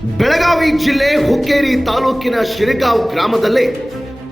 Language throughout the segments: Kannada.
ಬೆಳಗಾವಿ ಜಿಲ್ಲೆ ಹುಕ್ಕೇರಿ ತಾಲೂಕಿನ ಶಿರಗಾಂವ್ ಗ್ರಾಮದಲ್ಲಿ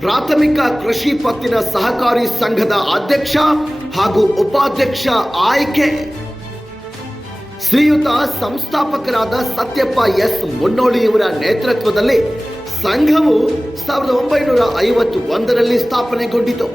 ಪ್ರಾಥಮಿಕ ಕೃಷಿ ಪತ್ತಿನ ಸಹಕಾರಿ ಸಂಘದ ಅಧ್ಯಕ್ಷ ಹಾಗೂ ಉಪಾಧ್ಯಕ್ಷ ಆಯ್ಕೆ. ಶ್ರೀಯುತ ಸಂಸ್ಥಾಪಕರಾದ ಸತ್ಯಪ್ಪ ಎಸ್ ಮುನ್ನೋಳಿಯವರ ನೇತೃತ್ವದಲ್ಲಿ ಸಂಘವು ಸಾವಿರದ ಒಂಬೈನೂರ ಐವತ್ತು ಒಂದರಲ್ಲಿ ಸ್ಥಾಪನೆಗೊಂಡಿತು.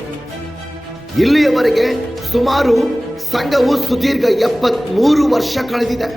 ಇಲ್ಲಿಯವರೆಗೆ ಸುಮಾರು ಸಂಘವು ಸುದೀರ್ಘ ಎಪ್ಪತ್ಮೂರು ವರ್ಷ ಕಳೆದಿದೆ.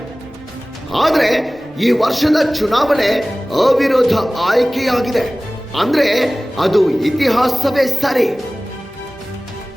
ಆದರೆ ಈ ವರ್ಷದ ಚುನಾವಣೆ ಅವಿರೋಧ ಆಯ್ಕೆಯಾಗಿದೆ. ಅಂದ್ರೆ ಅದು ಇತಿಹಾಸವೇ ಸರಿ.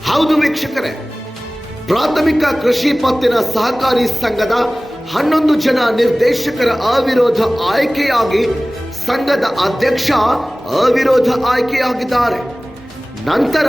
ಹೌದು ವೀಕ್ಷಕರೇ, ಪ್ರಾಥಮಿಕ ಕೃಷಿ ಪತ್ತಿನ ಸಹಕಾರಿ ಸಂಘದ ಹನ್ನೊಂದು ಜನ ನಿರ್ದೇಶಕರ ಅವಿರೋಧ ಆಯ್ಕೆಯಾಗಿ ಸಂಘದ ಅಧ್ಯಕ್ಷ ಅವಿರೋಧ ಆಯ್ಕೆಯಾಗಿದ್ದಾರೆ. ನಂತರ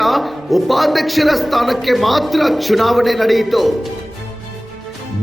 ಉಪಾಧ್ಯಕ್ಷರ ಸ್ಥಾನಕ್ಕೆ ಮಾತ್ರ ಚುನಾವಣೆ ನಡೆಯಿತು.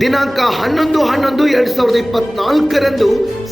ದಿನಾಂಕ ಹನ್ನೊಂದು ಹನ್ನೊಂದು ಎರಡ್ ಸಾವಿರದ ಇಪ್ಪತ್ನಾಲ್ಕರಂದು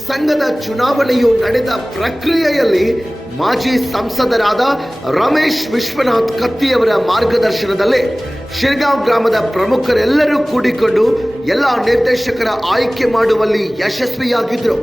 ಸಂಘದ ಚುನಾವಣೆಯು ನಡೆದ ಪ್ರಕ್ರಿಯೆಯಲ್ಲಿ ಮಾಜಿ ಸಂಸದರಾದ ರಮೇಶ್ ವಿಶ್ವನಾಥ್ ಕತ್ತಿಯವರ ಮಾರ್ಗದರ್ಶನದಲ್ಲಿ ಶಿರ್ಗಾಂವ್ ಗ್ರಾಮದ ಪ್ರಮುಖರೆಲ್ಲರೂ ಕೂಡಿಕೊಂಡು ಎಲ್ಲ ನಿರ್ದೇಶಕರ ಆಯ್ಕೆ ಮಾಡುವಲ್ಲಿ ಯಶಸ್ವಿಯಾಗಿದ್ರು.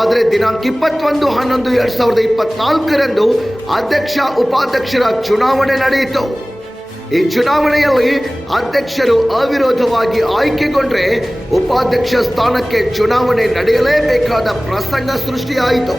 ಆದರೆ ದಿನಾಂಕ ಇಪ್ಪತ್ತೊಂದು ಹನ್ನೊಂದು ಎರಡ್ ಸಾವಿರದ ಇಪ್ಪತ್ನಾಲ್ಕರಂದು ಅಧ್ಯಕ್ಷ, ಉಪಾಧ್ಯಕ್ಷರ ಚುನಾವಣೆ ನಡೆಯಿತು. ಈ ಚುನಾವಣೆಯಲ್ಲಿ ಅಧ್ಯಕ್ಷರು ಅವಿರೋಧವಾಗಿ ಆಯ್ಕೆಗೊಂಡ್ರೆ ಉಪಾಧ್ಯಕ್ಷ ಸ್ಥಾನಕ್ಕೆ ಚುನಾವಣೆ ನಡೆಯಲೇಬೇಕಾದ ಪ್ರಸಂಗ ಸೃಷ್ಟಿಯಾಯಿತು.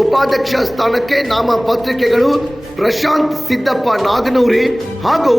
ಉಪಾಧ್ಯಕ್ಷ ಸ್ಥಾನಕ್ಕೆ ನಾಮಪತ್ರಿಕೆಗಳು ಪ್ರಶಾಂತ್ ಸಿದ್ದಪ್ಪ ನಾಗನೂರಿ ಹಾಗೂ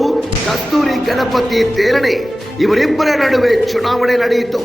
ಕಸ್ತೂರಿ ಗಣಪತಿ ತೇರಣೆ ಇವರಿಬ್ಬರ ನಡುವೆ ಚುನಾವಣೆ ನಡೆಯಿತು.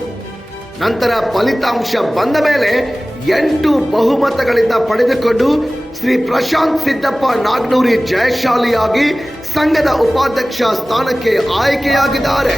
ನಂತರ ಫಲಿತಾಂಶ ಬಂದ ಮೇಲೆ ಎಂಟು ಬಹುಮತಗಳಿಂದ ಪಡೆದುಕೊಂಡು ಶ್ರೀ ಪ್ರಶಾಂತ್ ಸಿದ್ದಪ್ಪ ನಾಗ್ನೂರಿ ಜಯಶಾಲಿಯಾಗಿ ಸಂಘದ ಉಪಾಧ್ಯಕ್ಷ ಸ್ಥಾನಕ್ಕೆ ಆಯ್ಕೆಯಾಗಿದ್ದಾರೆ.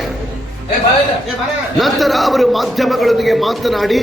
ನಂತರ ಅವರು ಮಾಧ್ಯಮಗಳೊಂದಿಗೆ ಮಾತನಾಡಿ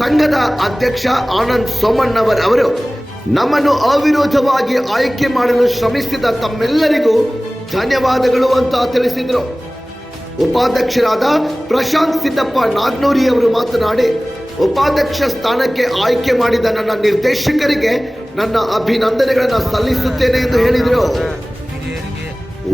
ಸಂಘದ ಅಧ್ಯಕ್ಷ ಆನಂದ್ ಸೋಮಣ್ಣವರ್ ಅವರು ನಮ್ಮನ್ನು ಅವಿರೋಧವಾಗಿ ಆಯ್ಕೆ ಮಾಡಲು ಶ್ರಮಿಸಿದ ತಮ್ಮೆಲ್ಲರಿಗೂ ಧನ್ಯವಾದಗಳು ಅಂತ ತಿಳಿಸಿದರು. ಉಪಾಧ್ಯಕ್ಷರಾದ ಪ್ರಶಾಂತ್ ಸಿದ್ದಪ್ಪ ನಾಗ್ನೂರಿ ಅವರು ಮಾತನಾಡಿ ಉಪಾಧ್ಯಕ್ಷ ಸ್ಥಾನಕ್ಕೆ ಆಯ್ಕೆ ಮಾಡಿದ ನನ್ನ ನಿರ್ದೇಶಕರಿಗೆ ನನ್ನ ಅಭಿನಂದನೆಗಳನ್ನು ಸಲ್ಲಿಸುತ್ತೇನೆ ಎಂದು ಹೇಳಿದರು.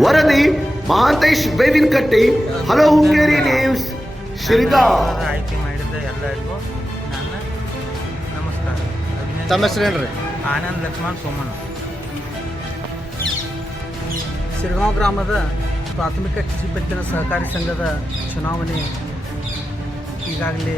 ವರದಿ ಮಹಾಂತೇಶ್ ಬೇವಿನ ಕಟ್ಟಿ ಹಲೋ ಹುಕ್ಕೇರಿ ನ್ಯೂಸ್ ಶ್ರೀದಾ. ಆಯ್ಕೆ ಮಾಡಿದ ಎಲ್ಲರಿಗೂ ನನ್ನ ನಮಸ್ಕಾರ. ತಮ್ಮ ಹೆಸರು ಏನ್ರಿ ಆನಂದ್ ಲಕ್ಷ್ಮಣ್ ಸೋಮಣ್ಣ. ಸಿರಗಾಂವ್ ಗ್ರಾಮದ ಪ್ರಾಥಮಿಕ ಕೃಷಿ ಪತ್ತಿನ ಸಹಕಾರಿ ಸಂಘದ ಚುನಾವಣೆ ಈಗಾಗಲೇ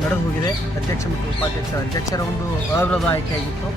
ನಡೆದು ಹೋಗಿದೆ. ಅಧ್ಯಕ್ಷ ಮತ್ತು ಉಪಾಧ್ಯಕ್ಷ ಅಧ್ಯಕ್ಷರ ಒಂದು ಅವಿರೋಧ ಆಯ್ಕೆಯಾಗಿತ್ತು.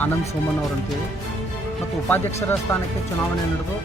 ಆನಂದ್ ಸೋಮನ್ ಅವರಂತೇಳಿ. ಮತ್ತು ಉಪಾಧ್ಯಕ್ಷರ ಸ್ಥಾನಕ್ಕೆ ಚುನಾವಣೆ ನಡೆದು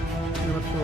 ಇವತ್ತು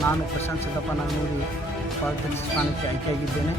ನಾನು ಪ್ರಶಾಂತ್ ಸಿದ್ದಪ್ಪ ಉಪಾಧ್ಯಕ್ಷ ಸ್ಥಾನಕ್ಕೆ ಆಯ್ಕೆಯಾಗಿದ್ದೇನೆ.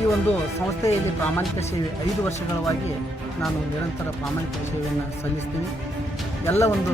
ಈ ಒಂದು ಸಂಸ್ಥೆಯಲ್ಲಿ ಪ್ರಾಮಾಣಿಕ ಸೇವೆ ಐದು ವರ್ಷಗಳವಾಗಿ ನಾನು ನಿರಂತರ ಪ್ರಾಮಾಣಿಕ ಸೇವೆಯನ್ನು ಸಲ್ಲಿಸ್ತೀನಿ. ಎಲ್ಲ ಒಂದು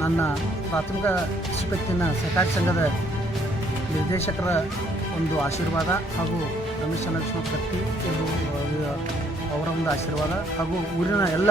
ನನ್ನ ಪ್ರಾಥಮಿಕ ಶಿಕ್ಷಕತ್ತಿನ ಸಹಕಾರಿ ಸಂಘದ ನಿರ್ದೇಶಕರ ಒಂದು ಆಶೀರ್ವಾದ ಹಾಗೂ ರಮೇಶ್ ಲಕ್ಷ್ಮಣ ಇದು ಅವರ ಒಂದು ಆಶೀರ್ವಾದ ಹಾಗೂ ಊರಿನ ಎಲ್ಲ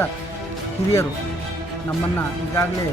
ಹಿರಿಯರು ನಮ್ಮನ್ನು ಈಗಾಗಲೇ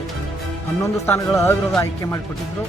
ಹನ್ನೊಂದು ಸ್ಥಾನಗಳ ಅವಿರೋಧ ಆಯ್ಕೆ ಮಾಡಿಕೊಟ್ಟಿದ್ದರು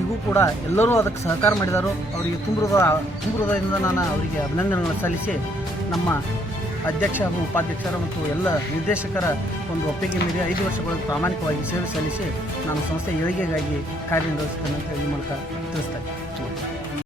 ಈಗೂ ಕೂಡ ಎಲ್ಲರೂ ಅದಕ್ಕೆ ಸಹಕಾರ ಮಾಡಿದರು. ಅವರಿಗೆ ತುಂಬ ಹೃದಯ, ತುಂಬ ಹೃದಯದಿಂದ ನಾನು ಅವರಿಗೆ ಅಭಿನಂದನೆಗಳನ್ನು ಸಲ್ಲಿಸಿ ನಮ್ಮ ಅಧ್ಯಕ್ಷ ಹಾಗೂ ಉಪಾಧ್ಯಕ್ಷರ ಮತ್ತು ಎಲ್ಲ ನಿರ್ದೇಶಕರ ಒಂದು ಒಪ್ಪಿಗೆ ಮೀರಿ ಐದು ವರ್ಷಗಳ ಪ್ರಾಮಾಣಿಕವಾಗಿ ಸೇವೆ ಸಲ್ಲಿಸಿ ನಾನು ಸಂಸ್ಥೆ ಏಳಿಗೆಗಾಗಿ ಕಾರ್ಯನಿರ್ವಹಿಸ್ತೇನೆ ಅಂತ ಈ ಮೂಲಕ ತಿಳಿಸ್ತಾ